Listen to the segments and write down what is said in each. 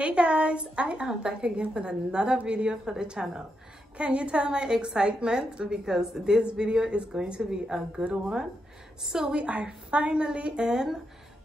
Hey guys, I am back again with another video for the channel. Can you tell my excitement? Because this video is going to be a good one. So we are finally in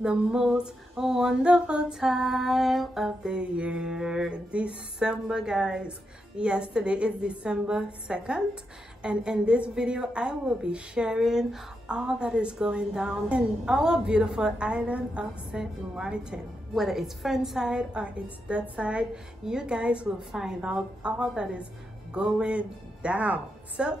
the most wonderful time of the year, December guys. Yesterday is December 2nd and in this video I will be sharing all that is going down in our beautiful island of St. Martin. Whether it's French side or it's that side, you guys will find out all that is going down so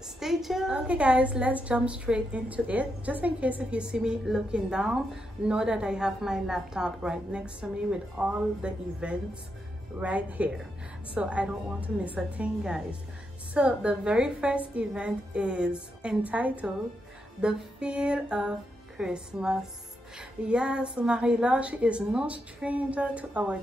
stay tuned okay guys let's jump straight into it just in case if you see me looking down know that i have my laptop right next to me with all the events right here so i don't want to miss a thing guys so the very first event is entitled the feel of christmas Yes, Marie-Laure, she is no stranger to our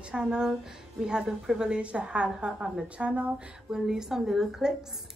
channel. We had the privilege to have her on the channel. We'll leave some little clips.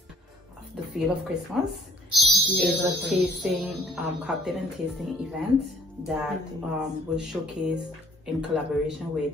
Of the Feel of Christmas is a tasting, um, cocktail and tasting event that um, will showcase in collaboration with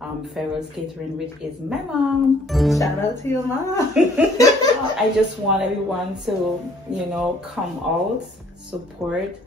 um, Farrell's Catering, which is my mom. Shout out to your mom. I just want everyone to, you know, come out, support,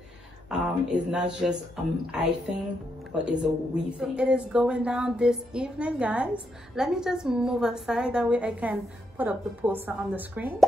um, is not just um I thing, but it's a we thing. It is going down this evening, guys. Let me just move aside, that way I can put up the poster on the screen.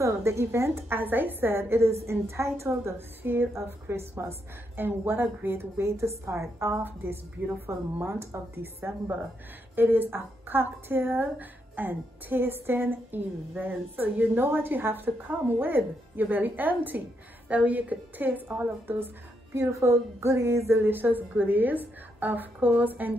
So the event, as I said, it is entitled The Feel of Christmas. And what a great way to start off this beautiful month of December. It is a cocktail and tasting event. So you know what you have to come with. You're very empty. That way you could taste all of those beautiful goodies, delicious goodies, of course, in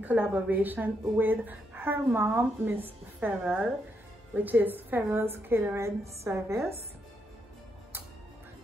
collaboration with her mom, Miss Farrell, which is Farrell's Catering Service.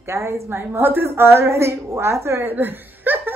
Guys, my mouth is already watering.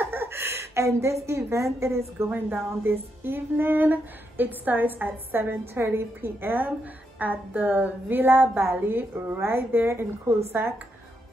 and this event, it is going down this evening. It starts at 7.30 p.m. at the Villa Bali right there in Cul-de-Sac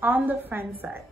on the French side.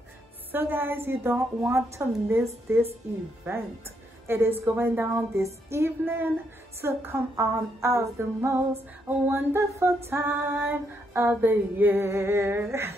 So guys, you don't want to miss this event. It is going down this evening, so come on out the most wonderful time of the year.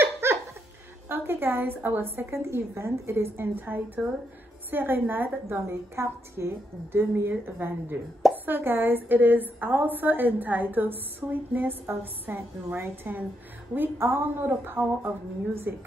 okay guys, our second event, it is entitled Sérénade dans les quartiers 2022. So guys, it is also entitled Sweetness of Saint Martin. We all know the power of music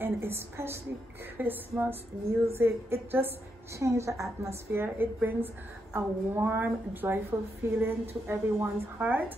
and especially Christmas music. It just changes the atmosphere. It brings a warm, joyful feeling to everyone's heart.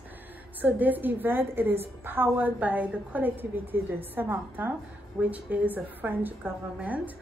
So this event, it is powered by the Collectivité de Saint-Martin, which is a French government.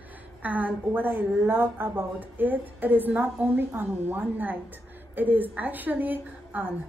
And what I love about it, it is not only on one night, it is actually on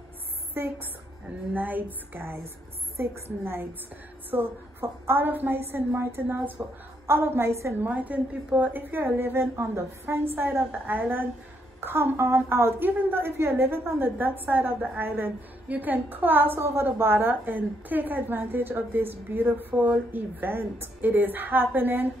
six nights, guys, six nights. So for all of my St. Martinals, for all of my St. Martin people, if you're living on the French side of the island, come on out. Even though if you're living on the Dutch side of the island, you can cross over the border and take advantage of this beautiful event. It is happening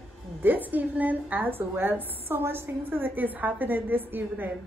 this evening as well. So much things is happening this evening.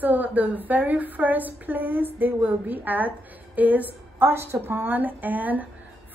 So the very first place they will be at is Oshtapan and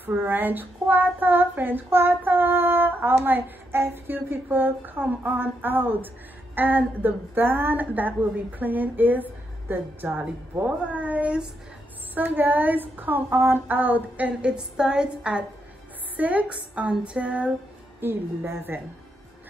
French Quarter, French Quarter. All my FU people come on out. And the band that will be playing is the Jolly Boys. So guys, come on out. And it starts at 6 until 11.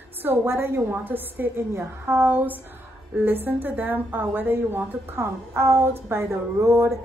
So whether you want to stay in your house, listen to them, or whether you want to come out by the road,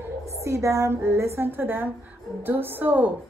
see them, listen to them, do so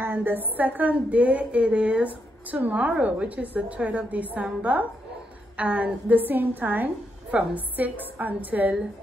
and the second day it is tomorrow which is the 3rd of December. And the same time from 6 until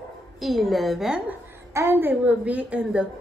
11 and they will be in the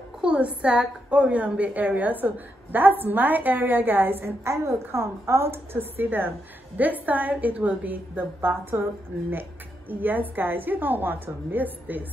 Bay area. So that's my area guys. And I will come out to see them. This time it will be the bottleneck yes guys you don't want to miss this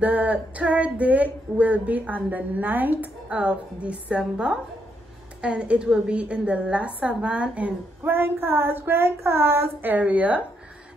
the third day will be on the 9th of December and it will be in the La Savane and Grand Case, Grand Case area.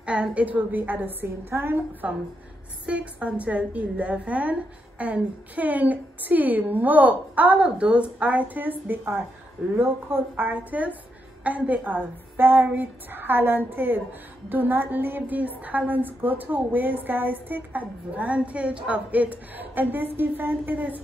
and it will be at the same time from 6 until 11 and King Timo all of those artists they are local artists and they are very talented. Do not leave these talents. Go to waste guys. Take advantage of it. And this event it is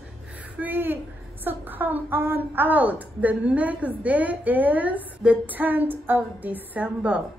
free. So come on out. The next day is the 10th of december.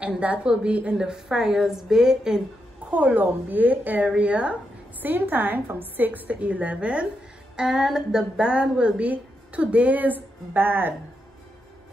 And that will be in the friars bay in Colombier area. Same time from 6 to 11 and the band will be today's band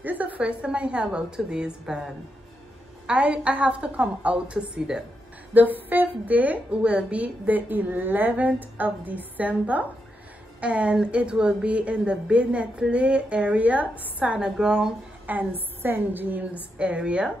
this is the first time i have out today's band i i have to come out to see them the fifth day will be the 11th of december and it will be in the Binetley area, Sandy Ground and St. James area.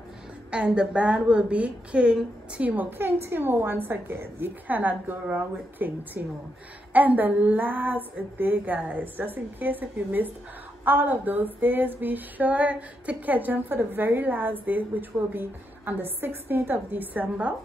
And the band will be King Timo. King Timo once again. You cannot go wrong with King Timo. And the last day, guys, just in case if you missed all of those days, be sure to catch them for the very last day, which will be on the 16th of December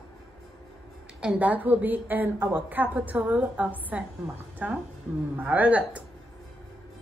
and that will be in our capital of Saint Martin, Marigot.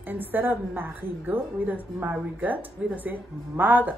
Instead of Marigot, we just Marigot, we just say Margot.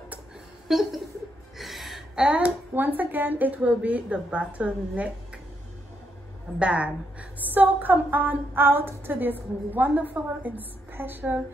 and once again, it will be the bottleneck band. So come on out to this wonderful and special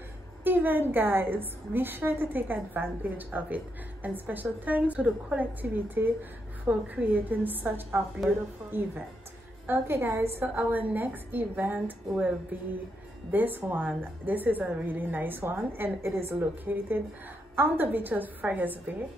event guys be sure to take advantage of it. And special thanks to the collectivity for creating such a beautiful event. Okay guys so our next event will be this one. This is a really nice one and it is located on the beach of Friars Bay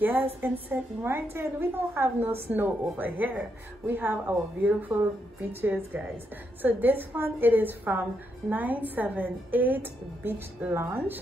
yes in St. Martin we don't have no snow over here we have our beautiful beaches guys so this one it is from 978 Beach Lounge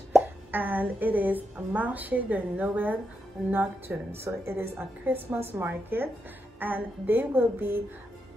and it is Marché de Noël Nocturne. So it is a Christmas market and they will be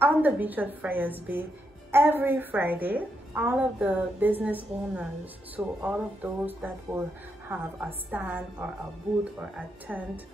on the beach at Friars Bay every Friday. All of the business owners, so all of those that will have a stand or a booth or a tent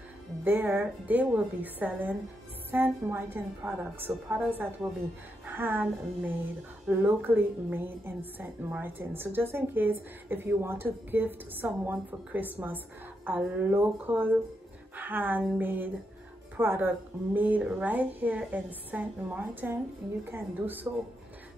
there, they will be selling St. Martin products. So products that will be handmade, locally made in St. Martin. So just in case if you want to gift someone for Christmas a local handmade product made right here in St. Martin, you can do so.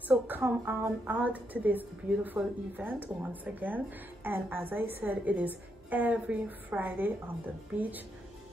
So come on out to this beautiful event once again. And as I said, it is every Friday on the beach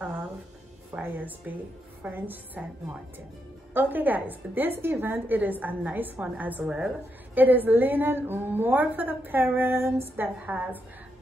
of Friars Bay, French St. Martin. Okay guys, this event, it is a nice one as well. It is leaning more for the parents that has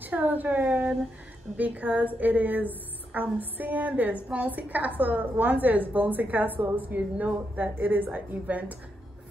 children because it is I'm seeing there's bouncy castle once there's bouncy castles you know that it is an event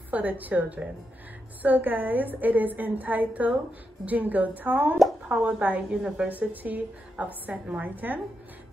for the children so guys it is entitled jingle town powered by university of st martin.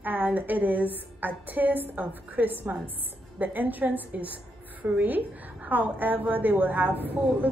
And it is a taste of christmas. The entrance is free. However they will have food.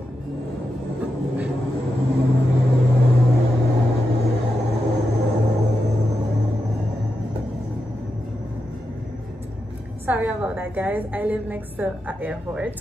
Sorry about that guys. I live next to an airport.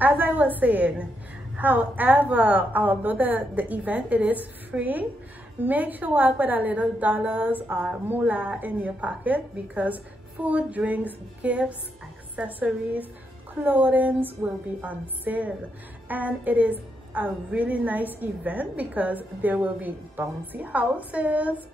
As i was saying however although the the event it is free make sure walk with a little dollars or moolah in your pocket because food drinks gifts accessories clothing will be on sale. And it is a really nice event because there will be bouncy houses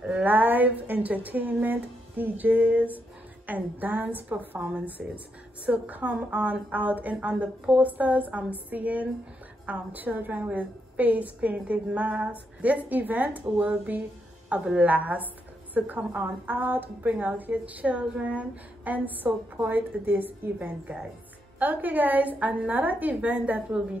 live entertainment djs and dance performances. So come on out and on the posters i'm seeing um, children with face painted masks. This event will be a blast. So come on out bring out your children and support this event guys. Okay guys another event that will be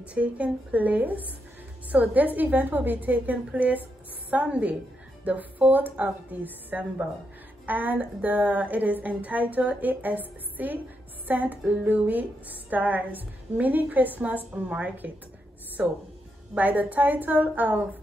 taking place. So this event will be taking place sunday the 4th of december and the it is entitled ASC St. Louis Stars Mini Christmas Market. So by the title of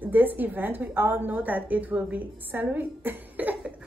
this event, we all know that it will be St. Louis.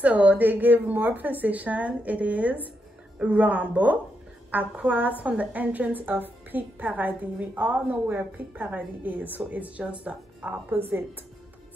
So they give more precision. It is Rambaud across from the entrance of Pic Paradis. We all know where Pic Paradis is. So it's just the opposite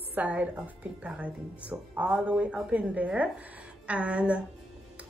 side of Pic Paradis. So all the way up in there. And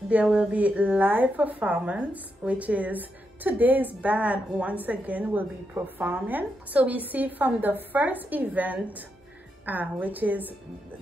there will be live performance, which is today's band once again will be performing. So we see from the first event, uh, which is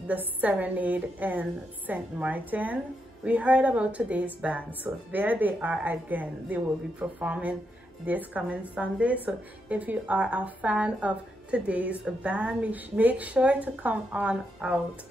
the Serenade in St. Martin, we heard about today's band. So there they are again. They will be performing this coming Sunday. So if you are a fan of today's band, make sure to come on out.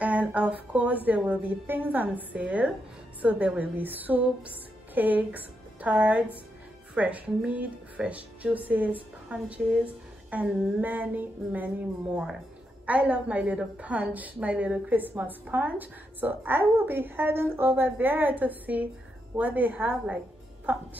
And of course, there will be things on sale. So there will be soups, cakes, tarts, fresh meat, fresh juices, punches, and many, many more. I love my little punch, my little Christmas punch. So I will be heading over there to see what they have like punch.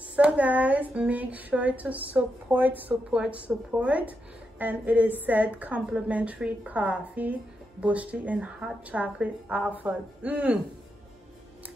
So guys, make sure to support, support, support. And it is said complimentary coffee, bush tea, and hot chocolate offered. Mmm.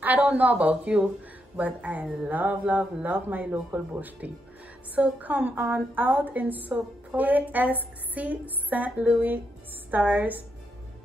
I don't know about you, but I love, love, love my local bush tea. So come on out and support ASC St. Louis Stars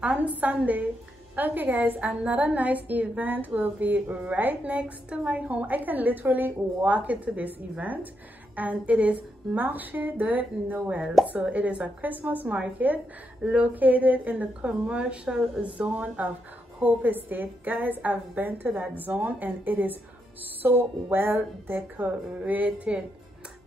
on Sunday. Okay guys, another nice event will be right next to my home. I can literally walk into this event and it is Marché de Noël. So it is a Christmas market located in the commercial zone of Hope Estate. Guys, I've been to that zone and it is so well decorated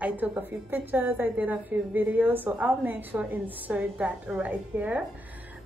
i took a few pictures i did a few videos so i'll make sure insert that right here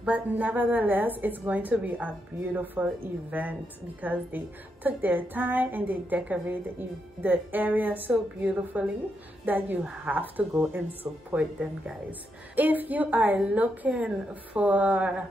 but nevertheless it's going to be a beautiful event because they took their time and they decorated the, area so beautifully that you have to go and support them guys if you are looking for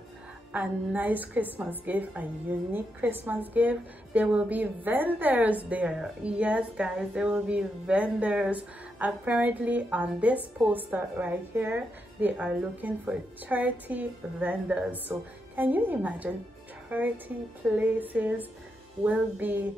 a nice Christmas gift, a unique Christmas gift. There will be vendors there. Yes, guys, there will be vendors. Apparently, on this poster right here, they are looking for 30 vendors. So, can you imagine 30 places will be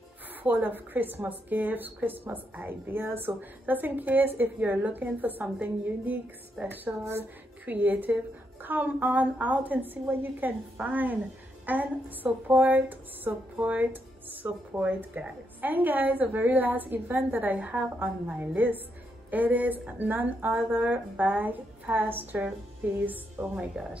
full of Christmas gifts, Christmas ideas. So just in case if you're looking for something unique, special, creative, come on out and see what you can find and support support support guys and guys the very last event that i have on my list it is none other by pastor peace oh my gosh.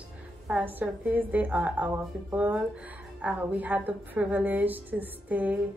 Pastor peace they are our people. Uh, we had the privilege to stay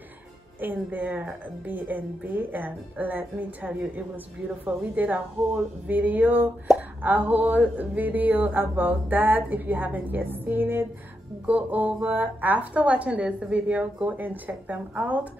in their B&B and let me tell you it was beautiful. We did a whole video a whole video about that. If you haven't yet seen it go over. After watching this video go and check them out.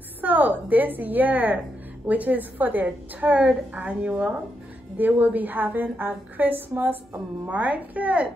So this year which is for their third annual they will be having a christmas market.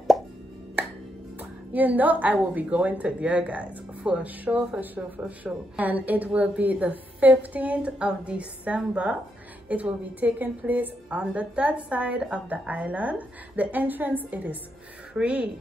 You know I will be going to there guys. For sure for sure for sure. And it will be the 15th of December. It will be taking place on the that side of the island. The entrance it is free.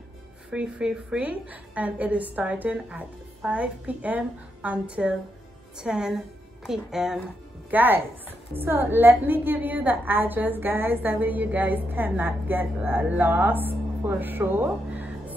Free free free. And it is starting at 5 p.m until 10 p.m guys so let me give you the address guys that way you guys cannot get lost for sure.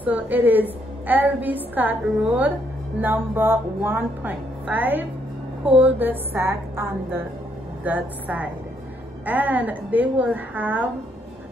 So it is LB Scott Road number 1.5 Cul-de-Sac on the that side. And they will have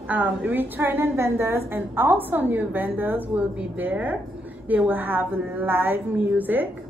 um, returning vendors and also new vendors will be there. They will have live music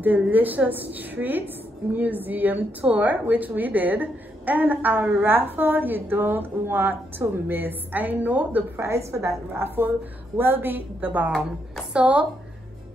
delicious treats museum tour which we did and a raffle you don't want to miss. I know the price for that raffle will be the bomb. So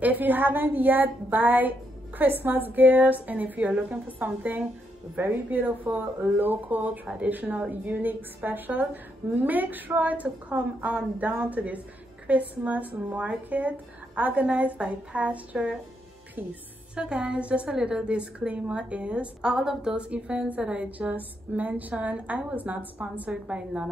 if you haven't yet buy christmas gifts and if you're looking for something very beautiful local traditional unique special make sure to come on down to this christmas market organized by pastor peace so guys, just a little disclaimer is all of those events that I just mentioned, I was not sponsored by none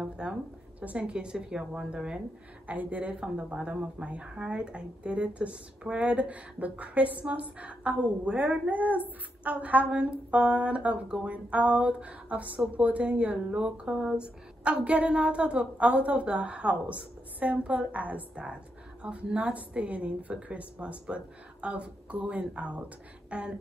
of them. just in case if you're wondering I did it from the bottom of my heart. I did it to spread the Christmas awareness of having fun, of going out, of supporting your locals, of getting out of out of the house. Simple as that. Of not staying in for Christmas, but of going out. And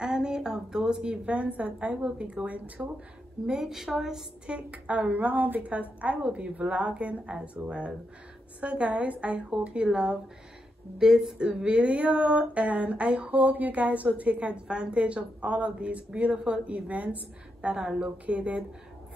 any of those events that I will be going to, make sure stick around because I will be vlogging as well so guys i hope you love this video and i hope you guys will take advantage of all of these beautiful events that are located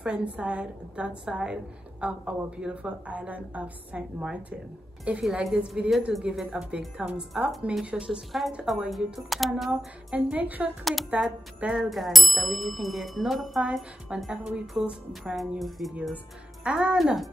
front side that side of our beautiful island of St. Martin. If you like this video, do give it a big thumbs up. Make sure to subscribe to our YouTube channel and make sure click that bell guys. That way you can get notified whenever we post brand new videos. And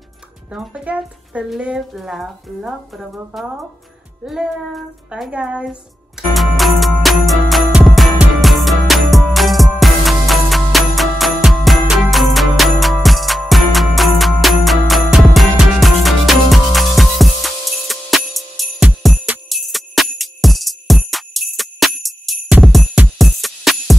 don't forget to live, laugh, love, but above all, live. Bye, guys.